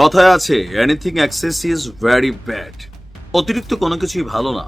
কথায় আছে anything excess is very bad অতিরিক্ত কোনো কিছুই ভালো না।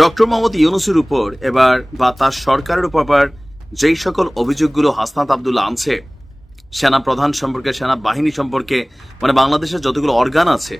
ডক্টর মোহাম্মদ ইউনুসের উপর এবার বা তার সরকারের উপর আবার যেই সকল অভিযোগগুলো হাসনাত আবদুল্লাহ আনছে, সেনা প্রধান সম্পর্কে, সেনা বাহিনী সম্পর্কে মানে বাংলাদেশের যতগুলো অর্গান আছে,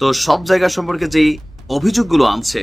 তো সব জায়গা সম্পর্কে যেই অভিযোগগুলো আনছে,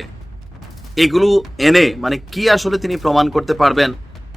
এগুলো এনে মানে কি আসলে তিনি প্রমাণ করতে পারবেন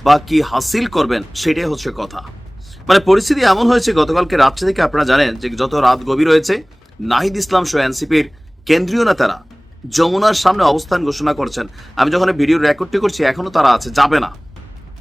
বা কি হাসিল করবেন, সেটাই হচ্ছে কথা। মানে পরিস্থিতি এমন হয়েছে, গতকালকে রাত্রে থেকে আপনারা জানেন যে যত রাত গভীর হয়েছে, নাহিদ ইসলাম সহ এনসিপির কেন্দ্রীয় নেতারা যমুনার সামনে অবস্থান ঘোষণা করছেন। আমি যখন ভিডিও রেকর্ডটি করছি, এখনও তারা আছে, যাবে না।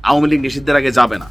আওয়ামী লীগ নিষিদ্ধের আগে যাবে না।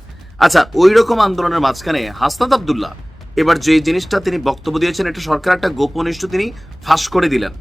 আচ্ছা ওই রকম আন্দোলনের মাঝখানে হাসনাত আবদুল্লাহ, এবার যে জিনিসটা তিনি বক্তব্য দিয়েছেন, এটা সরকার একটা গোপন ইস্যু তিনি ফাঁস করে দিলেন।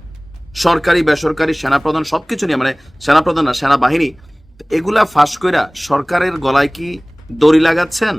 সরকারি, বেসরকারি, সেনাপ্রধান, সবকিছু নিয়ে মানে সেনাপ্রধান না, সেনাবাহিনী, এগুলা ফাঁস কইরা সরকারের গলায় কি দড়ি লাগাচ্ছেন?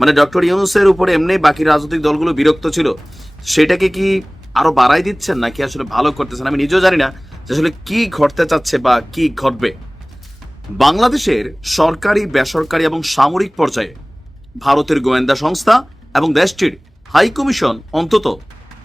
মানে ডক্টর ইউনুসের উপরে এমনি বাকি রাজনৈতিক দলগুলো বিরক্ত ছিল, সেটাকে কি আরও বাড়াই দিচ্ছেন নাকি আসলে ভালো করতেছেন? আমি নিজেও জানি না যে আসলে কি ঘটতে চাচ্ছে বা কি ঘটবে। বাংলাদেশের সরকারি, বেসরকারি এবং সামরিক পর্যায়ে ভারতের গোয়েন্দা সংস্থা এবং দেশটির হাই কমিশন অন্তত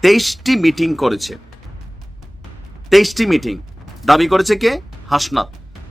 তেইশটি মিটিং করেছে। তেইশটি মিটিং। দাবি করেছে কে? হাসনাত।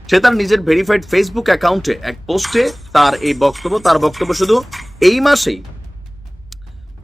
সে তার নিজের ভেরিফাইড ফেসবুক অ্যাকাউন্টে এক পোস্টে তার এই বক্তব্য, তার বক্তব্য শুধু এই মাসেই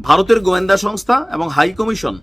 ভারতের গোয়েন্দা সংস্থা এবং হাই কমিশন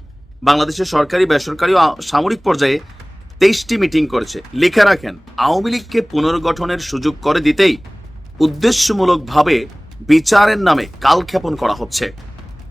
বাংলাদেশের সরকারি, বেসরকারি সামরিক পর্যায়ে তেইশটি মিটিং করেছে। লেখা রাখেন, আওয়ামী লীগকে পুনর্গঠনের সুযোগ করে দিতেই উদ্দেশ্যমূলকভাবে বিচারের নামে কালক্ষেপণ করা হচ্ছে।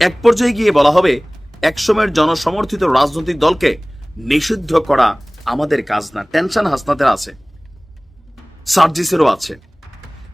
এক পর্যায়ে গিয়ে বলা হবে, একসময়ের জনসমর্থিত রাজনৈতিক দলকে নিষিদ্ধ করা আমাদের কাজ না। টেনশন হাসনাতের আছে, সার্জিসেরও আছে।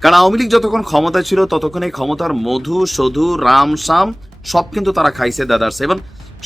কারণ আওয়ামী লীগ যতক্ষণ ক্ষমতায় ছিল, ততক্ষণ এই ক্ষমতার মধু, সধু, রাম, শাম সব কিন্তু তারা খাইছে দাদারছে এবং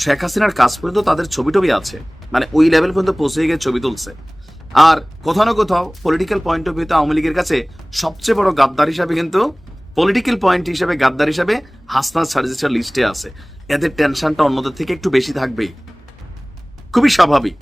শেখ হাসিনার কাজ পর্যন্ত তাদের ছবি টবি আছে। মানে ওই লেভেল পর্যন্ত পৌঁছে গিয়ে ছবি তুলছে। আর কোথাও না কোথাও পলিটিক্যাল পয়েন্ট অফ ভিউতে আওয়ামী লীগের কাছে সবচেয়ে বড় গাদ্দার হিসাবে কিন্তু পলিটিক্যাল পয়েন্ট হিসাবে, গাদ্দার হিসাবে হাসনাত সার্জিসের লিস্টে আছে। এদের টেনশনটা অন্যদের থেকে একটু বেশি থাকবেই। খুবই স্বাভাবিক।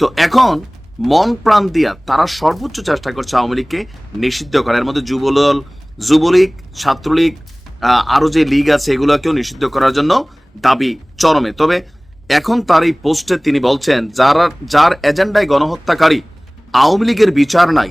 তো এখন মন প্রাণ দিয়া তারা সর্বোচ্চ চেষ্টা করছে আওয়ামী লীগকে নিষিদ্ধ করার। মধ্যে যুবদল যুবলীগ ছাত্রলীগ আহ, আরও যে লীগ আছে এগুলোকেও নিষিদ্ধ করার জন্য দাবি চরমে। তবে এখন তার এই পোস্টে তিনি বলছেন যারা যার এজেন্ডায় গণহত্যাকারী আওয়ামী লীগের বিচার নাই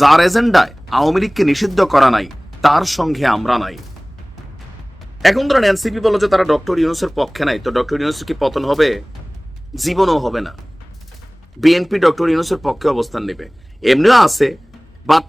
যার এজেন্ডায় আওয়ামী লীগকে নিষিদ্ধ করা নাই তার সঙ্গে আমরা নাই। এখন ধরেন এনসিপি বলো যে তারা ডক্টর ইউনুসের পক্ষে নাই তো ডক্টর ইউনুসের কি পতন হবে? জীবনও হবে না। বিএনপি ডক্টর ইউনুসের পক্ষে অবস্থান নেবে। এমনিও আছে বাট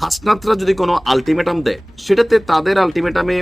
হাসনাতরা যদি কোনো আলটিমেটাম দেয়, সেটাতে তাদের আলটিমেটামে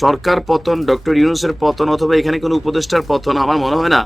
সরকার পতন ডক্টর ইউনুসের পতন অথবা এখানে কোনো উপদেষ্টার পতন আমার মনে হয় না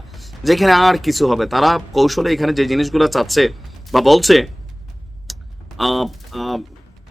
যে এখানে আর কিছু হবে। তারা কৌশলে এখানে যে জিনিসগুলো চাচ্ছে বা বলছে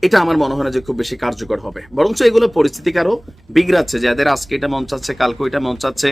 এটা আমার মনে হয় না যে খুব বেশি কার্যকর হবে। বরঞ্চ এগুলো পরিস্থিতিকে আরও বিগড়াচ্ছে, যাদের আজকে এটা মন চাচ্ছে কালকে ওইটা মন চাচ্ছে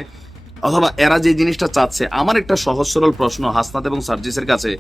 অথবা এরা যে জিনিসটা চাচ্ছে, আমার একটা সহজ সরল প্রশ্ন হাসনাত এবং সার্জিসের কাছে,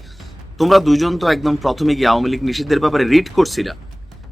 তোমরা দুজন তো একদম প্রথমে গিয়ে আওয়ামী লীগ নিষিদ্ধের ব্যাপারে রিড করছিলা।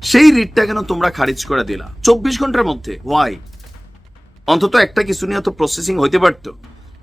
সেই রিটটা কেন তোমরা খারিজ করে দিলা? চব্বিশ ঘণ্টার মধ্যে। ওয়াই অন্তত একটা কিছু নিয়ে তো প্রসেসিং হইতে পারতো।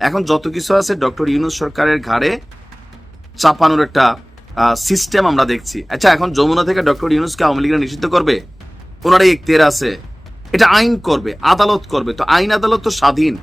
এখন যত কিছু আছে, ডক্টর ইউনুস সরকারের ঘাড়ে চাপানোর একটা সিস্টেম আমরা দেখছি। আচ্ছা এখন যমুনা থেকে ডক্টর ইউনুসকে আওয়ামী লীগরা নিষিদ্ধ করবে? ওনার তের আছে। এটা আইন করবে, আদালত করবে। তো আইন আদালত তো স্বাধীন।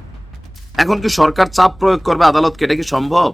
এখন কি সরকার চাপ প্রয়োগ করবে আদালতকে? এটা কি সম্ভব?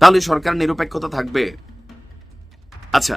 তাহলে সরকার নিরপেক্ষতা থাকবে। আচ্ছা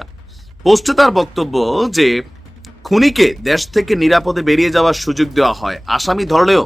পোস্টে তার বক্তব্য যে খুনিকে দেশ থেকে নিরাপদে বেরিয়ে যাওয়ার সুযোগ দেওয়া হয়। আসামি ধরলেও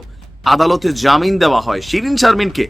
আদালতে জামিন দেওয়া হয়। শিরিন শারমিনকে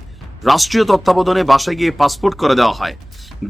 রাষ্ট্রীয় তত্ত্বাবধানে বাসায় গিয়ে পাসপোর্ট করে দেওয়া হয়।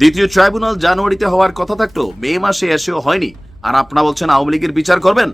দ্বিতীয় ট্রাইব্যুনাল জানুয়ারিতে হওয়ার কথা থাকলেও মে মাসে এসেও হয়নি। আর আপনারা বলছেন আওয়ামী লীগের বিচার করবেন?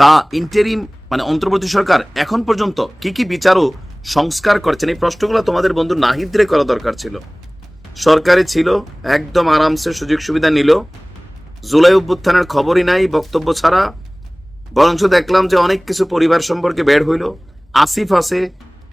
তা ইন্টারিম মানে অন্তর্বর্তী সরকার এখন পর্যন্ত কি কি বিচার ও সংস্কার করছেন। এই প্রশ্নগুলো তোমাদের বন্ধু নাহিদরে করা দরকার ছিল। সরকারি ছিল, একদম আরামসে সুযোগ সুবিধা নিল। জুলাই অভ্যুত্থানের খবরই নাই, বক্তব্য ছাড়া। বরঞ্চ দেখলাম যে অনেক কিছু পরিবার সম্পর্কে বের হইল। আসিফ আছে,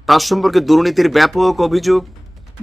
তার সম্পর্কে দুর্নীতির ব্যাপক অভিযোগ,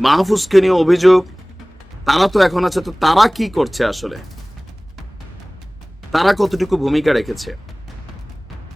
মাহফুজকে নিয়ে অভিযোগ। তারা তো এখন আছে, তো তারা কি করছে আসলে? তারা কতটুকু ভূমিকা রেখেছে?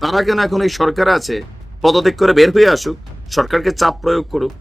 তারা কেন এখন এই সরকার আছে? পদত্যাগ করে বের হয়ে আসুক। সরকারকে চাপ প্রয়োগ করুক।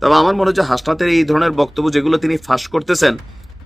তবে আমার মনে হচ্ছে হাসনাতের এই ধরনের বক্তব্য যেগুলো তিনি ফাঁস করতেছেন,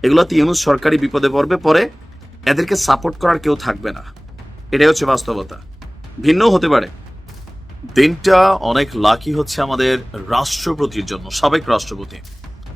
এগুলোতে ইউনুস সরকারি বিপদে পড়বে, পরে এদেরকে সাপোর্ট করার কেউ থাকবে না। এটাই হচ্ছে বাস্তবতা। ভিন্নও হতে পারে। দিনটা অনেক লাকি হচ্ছে আমাদের রাষ্ট্রপতির জন্য, সাবেক রাষ্ট্রপতি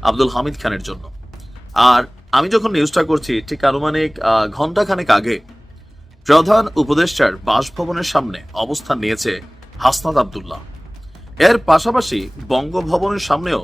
আব্দুল হামিদ খানের জন্য। আর আমি যখন নিউজটা করছি, ঠিক আনুমানিক ঘন্টাখানেক আগে প্রধান উপদেষ্টার বাসভবনের সামনে অবস্থান নিয়েছে হাসনাত আবদুল্লাহ। এর পাশাপাশি বঙ্গভবনের সামনেও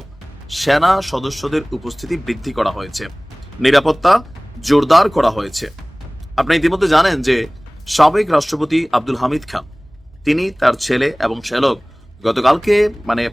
সেনা সদস্যদের উপস্থিতি বৃদ্ধি করা হয়েছে। নিরাপত্তা জোরদার করা হয়েছে। আপনি ইতিমধ্যে জানেন যে সাবেক রাষ্ট্রপতি আব্দুল হামিদ খান, তিনি তার ছেলে এবং শ্যালক গতকালকে মানে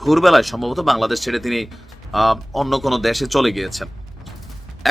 ভোরবেলায় সম্ভবত বাংলাদেশ ছেড়ে তিনি অন্য কোনো দেশে চলে গিয়েছেন।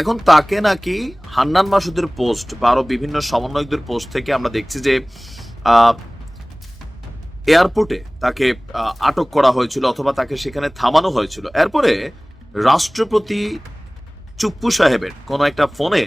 এখন তাকে নাকি হান্নান মাসুদের পোস্ট বা আরও বিভিন্ন সমন্বয়কদের পোস্ট থেকে আমরা দেখছি যে এয়ারপোর্টে তাকে আটক করা হয়েছিল অথবা তাকে সেখানে থামানো হয়েছিল। এরপরে রাষ্ট্রপতি চুপ্পু সাহেবের কোনো একটা ফোনে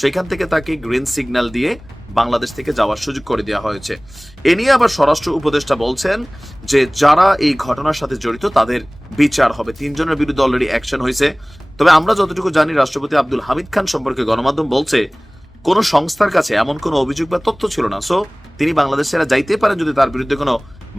সেখান থেকে তাকে গ্রিন সিগন্যাল দিয়ে বাংলাদেশ থেকে যাওয়ার সুযোগ করে দেওয়া হয়েছে। এ নিয়ে আবার স্বরাষ্ট্র উপদেষ্টা বলছেন যে, যারা এই ঘটনার সাথে জড়িত তাদের বিচার হবে। তিনজনের বিরুদ্ধে অলরেডি অ্যাকশন হয়েছে। তবে আমরা যতটুকু জানি, রাষ্ট্রপতি আব্দুল হামিদ খান সম্পর্কে গণমাধ্যম বলছে, কোনো সংস্থার কাছে এমন কোনো অভিযোগ বা তথ্য ছিল না। সো তিনি বাংলাদেশ ছেড়ে যাইতে পারেন যদি তার বিরুদ্ধে কোনো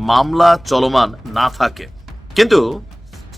মামলা চলমান না থাকে। কিন্তু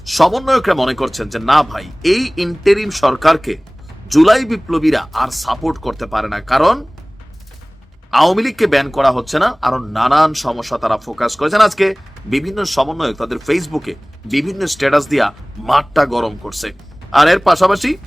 সমন্বয়করা মনে করছেন যে, না ভাই, এই ইন্টেরিম সরকারকে জুলাই বিপ্লবীরা আর সাপোর্ট করতে পারে না। কারণ আওয়ামী লীগকে ব্যান করা হচ্ছে না, আরও নানান সমস্যা তারা ফোকাস করেছেন। আজকে বিভিন্ন সমন্বয়ক তাদের ফেসবুকে বিভিন্ন স্ট্যাটাস দিয়া মাঠটা গরম করছে। আর এর পাশাপাশি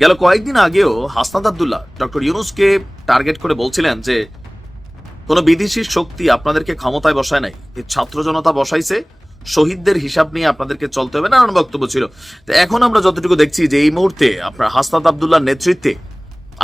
গেল কয়েকদিন আগেও হাসনাত আবদুল্লাহ ডক্টর ইউনুসকে টার্গেট করে বলছিলেন যে কোনো বিদেশি শক্তি আপনাদেরকে ক্ষমতায় বসায় নাই। ছাত্র জনতা বসাইছে, শহীদদের হিসাব নিয়ে আপনাদেরকে চলতে হবে, নানান বক্তব্য ছিল। তো এখন আমরা যতটুকু দেখছি যে এই মুহূর্তে আপনার হাসনাত আবদুল্লাহ নেতৃত্বে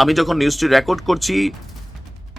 আমি যখন নিউজটি রেকর্ড করছি,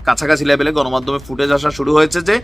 কাছাকাছি লেভেলে গণমাধ্যমে ফুটেজ আসা শুরু হয়েছে যে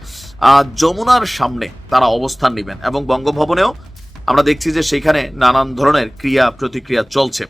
যমুনার সামনে তারা অবস্থান নেবেন এবং বঙ্গভবনেও আমরা দেখছি যে সেখানে নানান ধরনের ক্রিয়া প্রতিক্রিয়া চলছে।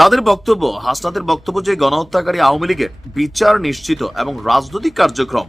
তাদের বক্তব্য, হাসনাতের বক্তব্য যে গণহত্যাকারী আওয়ামী লীগের বিচার নিশ্চিত এবং রাজনৈতিক কার্যক্রম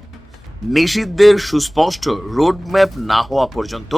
নিষিদ্ধের সুস্পষ্ট রোডম্যাপ না হওয়া পর্যন্ত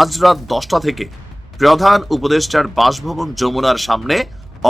আজ রাত দশটা থেকে প্রধান উপদেষ্টার বাসভবন যমুনার সামনে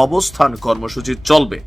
অবস্থান কর্মসূচি চলবে,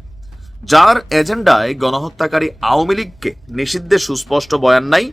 যার এজেন্ডায় গণহত্যাকারী আওয়ামী লীগকে নিষিদ্ধের সুস্পষ্ট বয়ান নাই,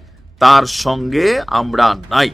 তার সঙ্গে আমরা নাই।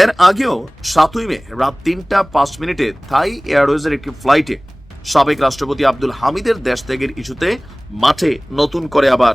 এর আগেও সাতই মে রাত তিনটা পাঁচ মিনিটে থাই এয়ারওয়েজের একটি ফ্লাইটে সাবেক রাষ্ট্রপতি আব্দুল হামিদের দেশ ত্যাগের ইস্যুতে মাঠে নতুন করে আবার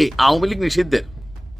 এই আওয়ামী লীগ নিষিদ্ধের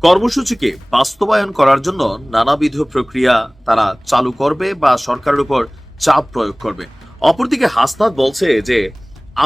কর্মসূচিকে বাস্তবায়ন করার জন্য নানাবিধ প্রক্রিয়া তারা চালু করবে বা সরকারের উপর চাপ প্রয়োগ করবে। অপরদিকে হাসনাত বলছে যে,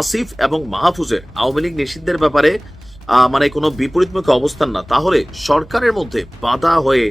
আসিফ এবং মাহফুজের আওয়ামী লীগ নিষিদ্ধের ব্যাপারে মানে কোনো বিপরীতমুখী অবস্থান না। তাহলে সরকারের মধ্যে বাধা হয়ে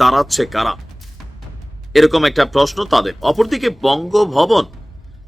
দাঁড়াচ্ছে কারা? এরকম একটা প্রশ্ন তাদের। অপরদিকে বঙ্গভবন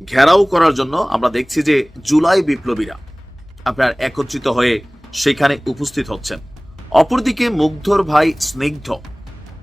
ঘেরাও করার জন্য আমরা দেখছি যে জুলাই বিপ্লবীরা আপনার একত্রিত হয়ে সেখানে উপস্থিত হচ্ছেন। অপরদিকে মুগ্ধর ভাই স্নিগ্ধ,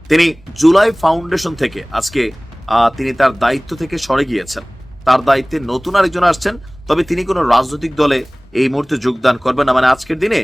তিনি জুলাই ফাউন্ডেশন থেকে আজকে তিনি তার দায়িত্ব থেকে সরে গিয়েছেন। তার দায়িত্বে নতুন আরেকজন আসছেন, তবে তিনি কোনো রাজনৈতিক দলে এই মুহূর্তে যোগদান করবেন না। মানে আজকের দিনে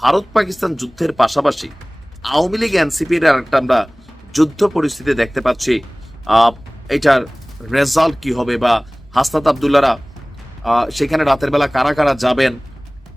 ভারত পাকিস্তান যুদ্ধের পাশাপাশি আওয়ামী লীগ, এনসিপির একটা আমরা যুদ্ধ পরিস্থিতি দেখতে পাচ্ছি। এটার রেজাল্ট কি হবে বা হাসনাত আবদুল্লারা সেখানে রাতের বেলা কারা কারা যাবেন,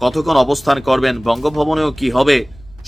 কতক্ষণ অবস্থান করবেন, বঙ্গভবনেও কি হবে,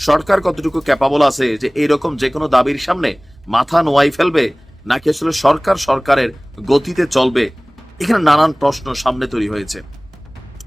সরকার কতটুকু ক্যাপাবল আছে যে এইরকম যে কোনো দাবির সামনে মাথা নোয়াই ফেলবে, নাকি আসলে সরকার সরকারের গতিতে চলবে? এখানে নানান প্রশ্ন সামনে তৈরি হয়েছে।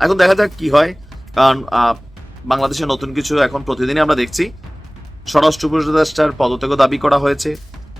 এখন দেখা যাক কি হয়, কারণ বাংলাদেশে নতুন কিছু এখন প্রতিদিনই আমরা দেখছি। স্বরাষ্ট্র উপদেষ্টার পদত্যাগ দাবি করা হয়েছে,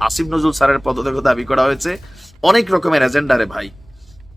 আসিফ নজরুল স্যারের পদত্যাগ দাবি করা হয়েছে। অনেক রকমের এজেন্ডারে ভাই।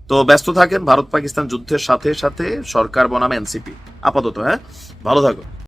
তো ব্যস্ত থাকেন ভারত পাকিস্তান যুদ্ধের সাথে সাথে সরকার বনাম এনসিপি। আপাতত হ্যাঁ? ভালো থাকো